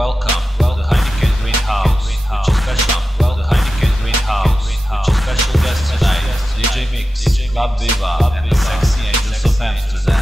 Welcome to the Heineken Greenhouse, which is special. Well, the Heineken Greenhouse, which is special guest tonight, DJ Mix, Club Viva, and the Sexy Angels of Amsterdam.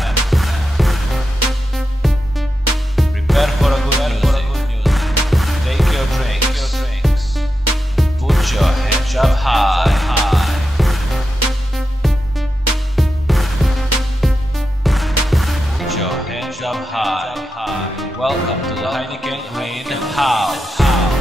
up high. Welcome to the Heineken Main House.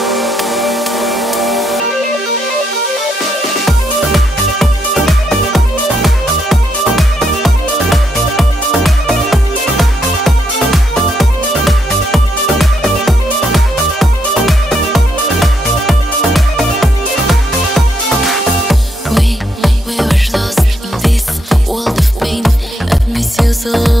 so